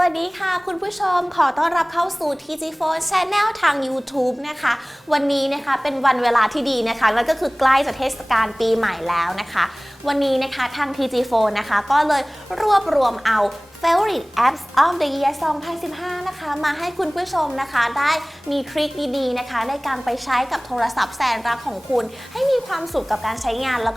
วัสดีค่ะ คุณผู้ชมขอต้อนรับเข้าสู่ TG4 Channel ทาง YouTube นะคะ วันนี้นะคะเป็นวันเวลาที่ดีนะคะแล้วก็คือใกล้จะเทศกาลปีใหม่แล้วนะคะ วันนี้นะคะทาง TG4 นะคะก็เลยรวบรวมเอา Favorite Apps of the Year 2015 นะคะ มาให้คุณผู้ชมนะคะ ได้มีทริคดีๆนะคะ ในการไปใช้กับโทรศัพท์แสนรักของคุณ ให้มีความสุขกับการใช้งาน แล้ว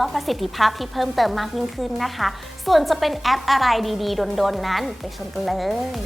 ก็ประสิทธิภาพที่เพิ่มเติมมากยิ่งขึ้นนะคะ ส่วนจะเป็นแอปอะไรดีๆ โดนๆ นั้น ไปชมกันเลย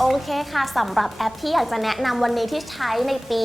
โอเคค่ะสำหรับแอปที่อยากจะแนะนำวันนี้ที่ใช้ในปี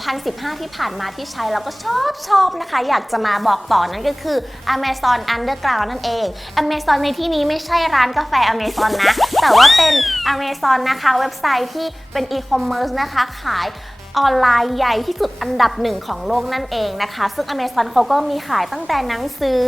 2015 ที่ผ่านมาที่ใช้แล้วก็ชอบชอบนะคะ อยากจะมาบอกต่อนั่นก็คือ Amazon Underground นั่นเอง Amazon ในที่นี้ไม่ใช่ร้านกาแฟ Amazon นะ แต่ว่าเป็น Amazon นะคะ เว็บไซต์ที่เป็น e-commerce นะคะขาย ออนไลน์ใหญ่ที่สุดอันดับหนึ่งของโลกนั่นเองนะคะ ซึ่ง Amazon เขาก็มีขายตั้งแต่หนังสือ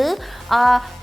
อ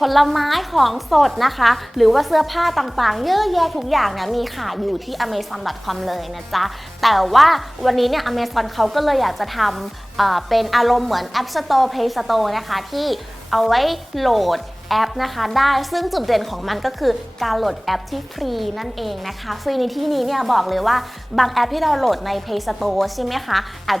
ผลไม้ของสดนะคะ หรือว่าเสื้อผ้าต่างๆ เยอะแยะทุกอย่างเนี่ยมีขายอยู่ที่ amazon.com เลยนะจ๊ะ แต่ว่าวันนี้เนี่ย Amazon เขาก็เลยอยากจะทำเอ่อเป็นอารมณ์เหมือน App Store Play Store นะคะที่ เอาไว้โหลดแอปนะคะ ได้ซึ่งจุดเด่นของมันก็คือการโหลดแอปที่ฟรีนั่นเองนะคะ ฟรีในที่นี้เนี่ยบอกเลยว่าบางแอปที่เราโหลดใน Play Store ใช่ไหมคะ อาจ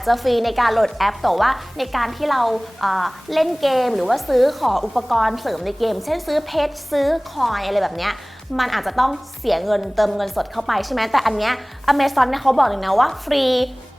จะฟรีในการโหลดแอป แต่ว่าในการที่เราเเล่นเกม หรือว่าซื้อของอุปกรณ์เสริมในเกม เช่นซื้อเพชรซื้อคอยอะไรแบบเนี้ยมันอาจจะต้องเสียเงินเติมเงินสดเข้าไปใช่ไหมแต่อันเนี้ย Amazon เนี่ยเขาบอกเลยนะว่าฟรี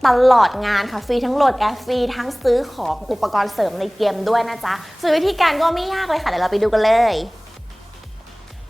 ตลอดงานค่ะฟรีทั้งโหลดแอปฟรีทั้งซื้อของอุปกรณ์เสริมในเกมด้วยนะจ๊ะส่วนวิธีการก็ไม่ยากเลยค่ะเดี๋ยวเราไปดูกันเลย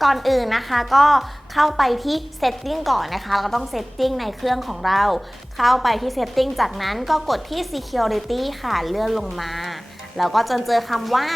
ก่อนอื่นนะคะก็เข้าไปที่ Setting ก่อนนะคะเราก็ต้อง Setting ในเครื่องของเรา เข้าไปที่ Setting จากนั้นก็กดที่ Security ค่ะเลื่อนลงมา แล้วก็จนเจอคำว่า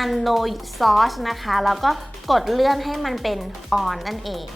unknown source นะคะ แล้วก็กดเลื่อนให้มันเป็น on นั่นเอง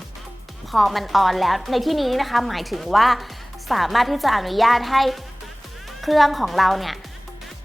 พอมัน on แล้วในที่นี้นะคะหมายถึงว่า สามารถที่จะอนุญาตให้เครื่องของเราเนี่ย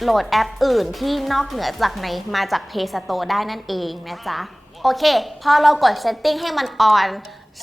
โหลดแอปอื่นที่นอกเหนือจากในมาจาก Play Store ได้นั่นเองนะจ๊ะ โอเค พอเรากด setting ให้มัน on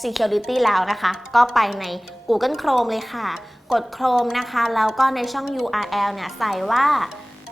security แล้วนะคะ ก็ไปใน Google Chrome เลยค่ะ กด Chrome นะคะ แล้วก็ในช่อง URL เนี่ยใส่ว่า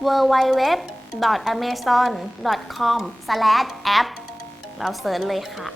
www.amazon.com/app เราเซิร์ชเลยค่ะ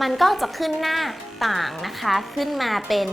มันก็จะขึ้นหน้าต่างนะคะ ขึ้นมาเป็น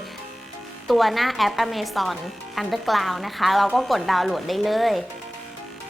ตัวหน้าแอป Amazon Underground นะคะ เราก็กดดาวน์โหลดได้เลย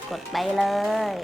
กดไปเลย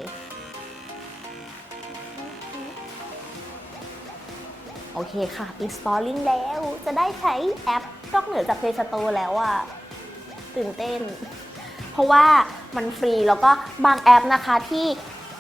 โอเคค่ะ installing แล้ว จะได้ใช้แอปนอกเหนือจาก Play Store แล้วอะตื่นเต้น เพราะว่ามันฟรีแล้วก็บางแอปนะคะที่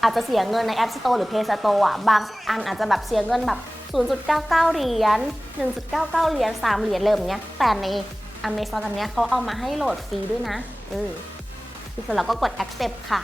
อาจจะเสียเงินใน App Store หรือ Play Store อะ บางอันอาจจะแบบเสียเงินแบบ 0.99 เหรียญ 1.99 เหรียญ 3 เหรียญเลยแบบเนี้ย แต่ใน Amazon อันเนี้ยเขาเอามาให้โหลดฟรีด้วยนะ เออที่สุดเราก็กด accept ค่ะ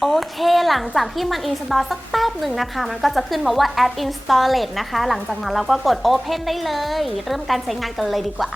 โอเค หลังจากที่มัน install สักแป๊บหนึ่งนะคะ มันก็จะขึ้นมาว่า app installed นะคะ หลังจากนั้นเราก็กด open ได้เลย เริ่มการใช้งานกันเลยดีกว่า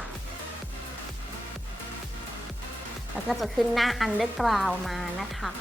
แล้วก็จะขึ้นหน้า underground มานะคะ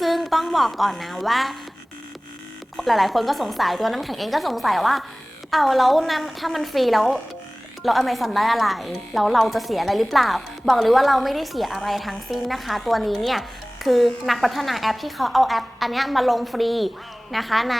ซึ่งต้องบอกก่อนนะว่า หลายๆ คนก็สงสัยตัวน้ำแข็งเองก็สงสัยว่า เอาแล้วน้ำถ้ามันฟรีแล้วเราอเมซอนได้อะไร แล้วเราจะเสียอะไรหรือเปล่า บอกเลยว่าเราไม่ได้เสียอะไรทั้งสิ้นนะคะ ตัวนี้เนี่ยคือนักพัฒนาแอปที่เขาเอาแอป อันนี้มาลงฟรีนะคะใน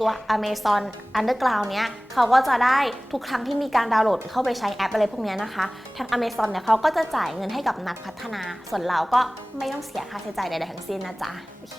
ตัว Amazon Underground เนี้ยเขาก็จะได้ทุกครั้งที่มีการดาวน์โหลดเข้าไปใช้แอปอะไรพวกนี้นะคะ ทาง Amazon เนี่ยเขาก็จะจ่ายเงินให้กับนักพัฒนา ส่วนเราก็ไม่ต้องเสียค่าใช้จ่ายใดๆทั้งสิ้นนะจ๊ะ โอเค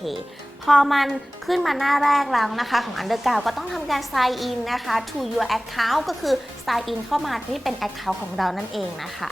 พอมันขึ้นมาหน้าแรกแล้วนะคะ ของ Underground ก็ต้องทำการ sign in นะคะ to your account ก็คือ sign in เข้ามาที่เป็น account ของเรานั่นเองนะคะ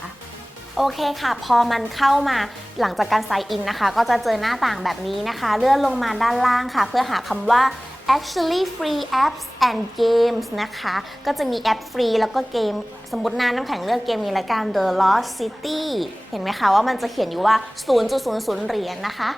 โอเคค่ะ พอมันเข้ามาหลังจากการ sign in นะคะ ก็จะเจอหน้าต่างแบบนี้นะคะ เลื่อนลงมาด้านล่างค่ะ เพื่อหาคำว่า actually free apps and games นะคะ ก็จะมีแอปฟรีแล้วก็เกม สมมติหน้าน้ำแข็งเลือกเกมนี้ละกัน The Lost City เห็นไหมคะว่ามันจะเขียนอยู่ว่า 0.00 เหรียญนะคะ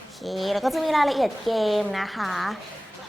โอเคแล้วก็จะมีรายละเอียดเกมนะคะ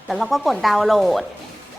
แล้วเราก็กดดาวน์โหลด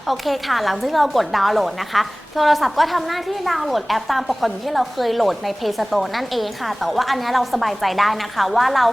โอเคค่ะ หลังจากที่เรากดดาวน์โหลดนะคะ โทรศัพท์ก็ทำหน้าที่ดาวน์โหลดแอปตามปกติที่เราเคยโหลดใน Play Store นั่นเองค่ะ แต่ว่าอันนี้เราสบายใจได้นะคะ ว่าเรา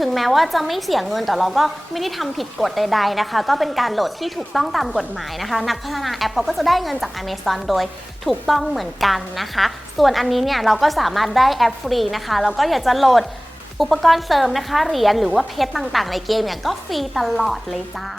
ถึงแม้ว่าจะไม่เสียเงินแต่เราก็ไม่ได้ทำผิดกฎใด ๆนะคะ ก็เป็นการโหลดที่ถูกต้องตามกฎหมายนะคะ นักพัฒนาแอปเขาก็จะได้เงินจาก Amazon โดยถูกต้องเหมือนกันนะคะ ส่วนอันนี้เนี่ยเราก็สามารถได้แอปฟรีนะคะแล้วก็อยากจะโหลดอุปกรณ์เสริมนะคะเหรียญหรือว่าเพชรต่างๆ ในเกมเนี่ยก็ฟรีตลอดเลยจ้า